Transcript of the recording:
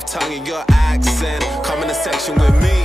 tongue in your accent. Come in the section with me.